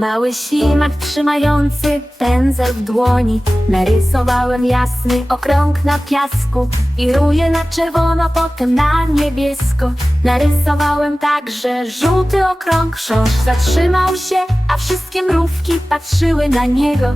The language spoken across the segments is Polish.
Mały ślimak trzymający pędzel w dłoni. Narysowałem jasny okrąg na piasku I na czerwono, potem na niebiesko. Narysowałem także żółty okrąg Krząż zatrzymał się, a wszystkie mrówki patrzyły na niego.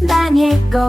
Na niego.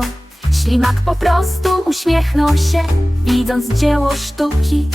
Ślimak po prostu uśmiechnął się Widząc dzieło sztuki.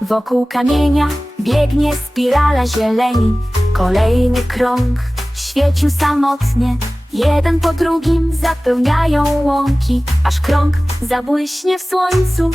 Wokół kamienia biegnie spirala zieleni Kolejny krąg. Świecił samotnie Jeden po drugim zapełniają łąki. Aż krąg zabłyśnie w słońcu.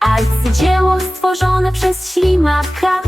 Arcydzieło stworzone przez ślimaka.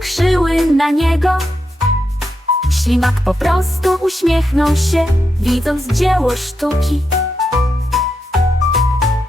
Krzyły na niego. Ślimak po prostu uśmiechnął się Widząc dzieło sztuki.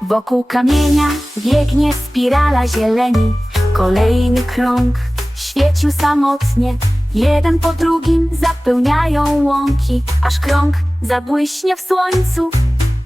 Wokół kamienia biegnie spirala zieleni. Kolejny krąg świecił samotnie Jeden po drugim zapełniają łąki Aż krąg zabłyśnie w słońcu.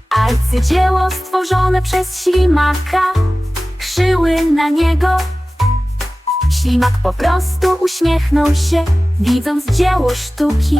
Arcydzieło stworzone przez ślimaka Krzyły na niego. Ślimak po prostu uśmiechnął się Widząc dzieło sztuki.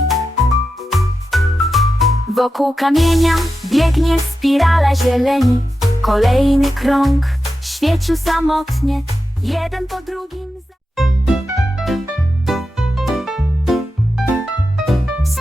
Wokół kamienia biegnie spirala zieleni. Kolejny krąg świecił samotnie. Jeden po drugim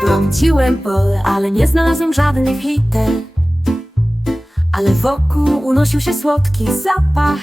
Sprawdziłem pole, ale nie znalazłem żadnych liter. Ale wokół unosił się słodki zapach.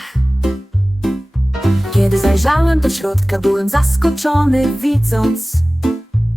Kiedy zajrzałem do środka, byłem zaskoczony widząc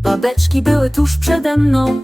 Babeczki były tuż przede mną.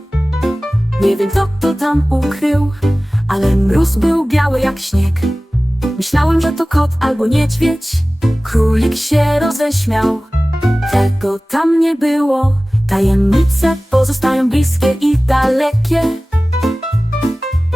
Nie wiem kto to tam ukrył Ale mróz był biały jak śnieg. Myślałem, że to kot albo niedźwiedź. Królik się roześmiał. Tego tam nie było Tajemnice pozostają bliskie i dalekie.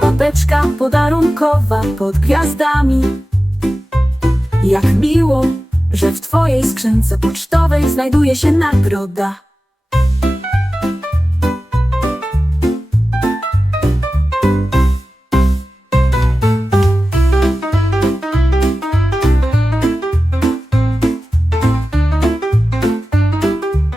Babeczka podarunkowa pod gwiazdami. Jak miło, że w twojej skrzynce pocztowej znajduje się nagroda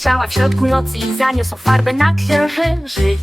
Odwyższała w środku nocy i zaniosła farbę na księżyc.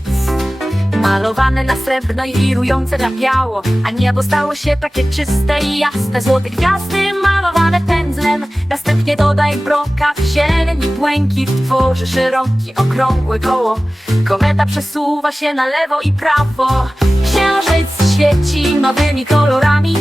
Malowane na srebrno i wirujące na biało A niebo stało się takie czyste i jasne. Złote gwiazdy malowane pędzlem Następnie dodaj brokat, zieleń i błękit Tworzy szerokie, okrągłe koło. Kometa przesuwa się na lewo i prawo. Księżyc świeci nowymi kolorami.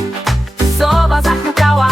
Sowa zachukała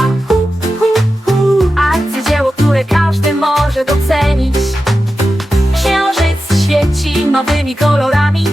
może docenić. Księżyc świeci nowymi kolorami.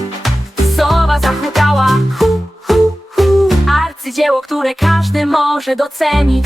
Sowa zachutała. Hu, hu, hu. Arcydzieło, które każdy może docenić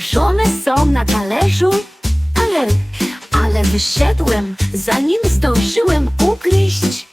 ułożone są na talerzu Ale, ale wyszedłem, zanim zdążyłem ugryźć.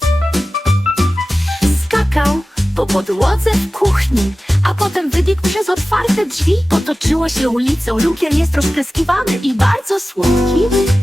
Skakał po podłodze w kuchni A potem wybiegł przez otwarte drzwi. Potoczyło się ulicą, lukier jest rozpryskiwany i bardzo słodki.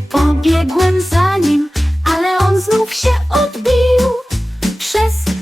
Pobiegłem za nim, ale on znów się odbił. Przez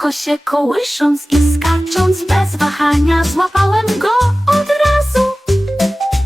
Słodko się kołysząc i skacząc bez wahania Złapałem go od razu.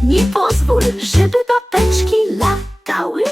Nie pozwól, żeby babeczki latały.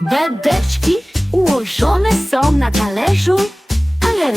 Bebeczki ułożone są na talerzu Ale,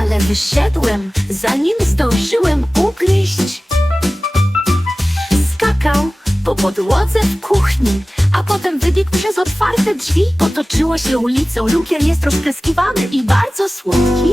ale wyszedłem, zanim zdążyłem ugryźć. Skakał po podłodze w kuchni A potem wybiegł przez otwarte drzwi. Potoczyło się ulicą, lukier jest rozpryskiwany i bardzo słodki.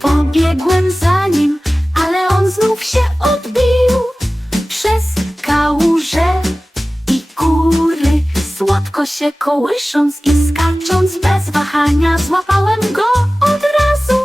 Pobiegłem za nim, ale on znów się odbił. Przez kałużę i góry Słodko się kołysząc i skacząc bez wahania Złapałem go od razu.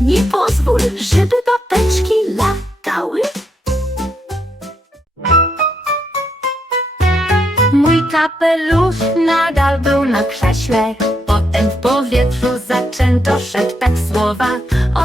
Nie pozwól, żeby kapelusz nadal był na krześle. Potem w powietrzu zaczęto szeptać słowa.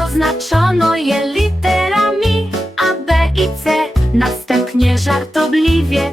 Oznaczono je literami A, B i C. Następnie żartobliwie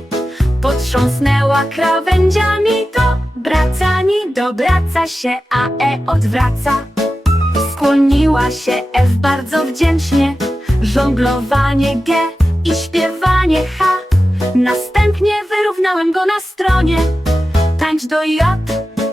Potrząsnęła krawędziami. To bracani dobraca się A, E odwraca. Skłoniła się F bardzo wdzięcznie. Żonglowanie G i śpiewanie H Następnie wyrównałem go na stronie. Tańcz do J,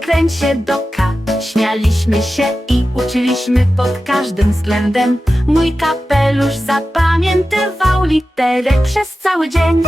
kręć się do K. Śmialiśmy się i uczyliśmy pod każdym względem. Mój kapelusz zapamiętywał literę przez cały dzień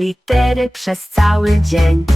litery przez cały dzień.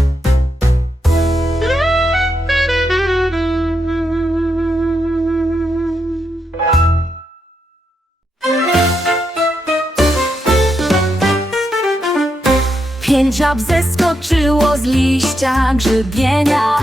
Pięć żab zeskoczyło z liścia grzybienia.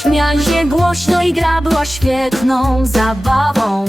Śmiali się głośno i gra była świetną zabawą.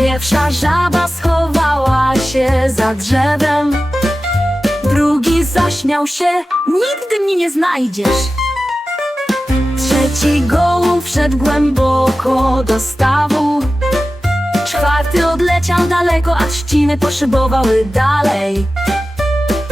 Pierwsza żaba schowała się za drzewem Zaśmiał się Nigdy mnie nie znajdziesz. Trzeci gołąb wszedł głęboko do stawu. Czwarty odleciał daleko, a trzciny poszybowały dalej.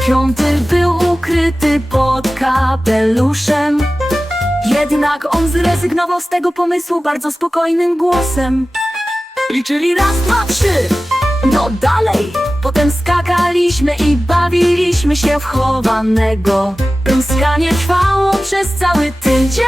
Piąty był ukryty pod kapeluszem. Jednak on zrezygnował z tego pomysłu bardzo spokojnym głosem. Liczyli raz, dwa, trzy. No dalej Potem skakaliśmy i bawiliśmy się w chowanego. Pluskanie trwało przez cały tydzień.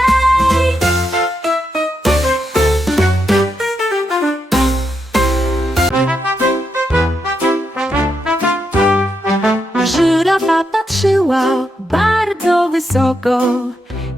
Żyrafa patrzyła bardzo wysoko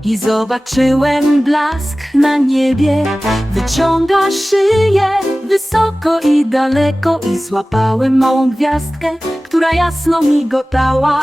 i zobaczyłem blask na niebie. Wyciąga szyję wysoko i daleko i złapałem małą gwiazdkę, która jasno migotała.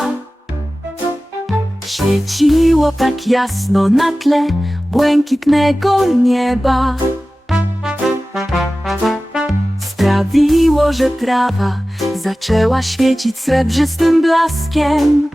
Świeciło tak jasno na tle błękitnego nieba. Sprawiło, że trawa zaczęła świecić srebrzystym blaskiem.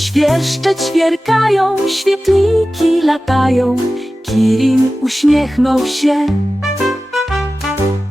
Świerszcze ćwierkają, świetliki latają, Kirin uśmiechnął się.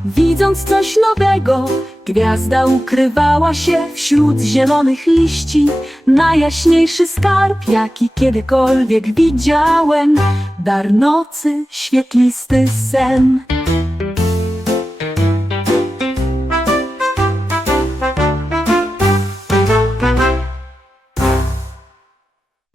Widząc coś nowego, gwiazda ukrywała się wśród zielonych liści. Najjaśniejszy skarb, jaki kiedykolwiek widziałem, dar nocy, świetlisty sen.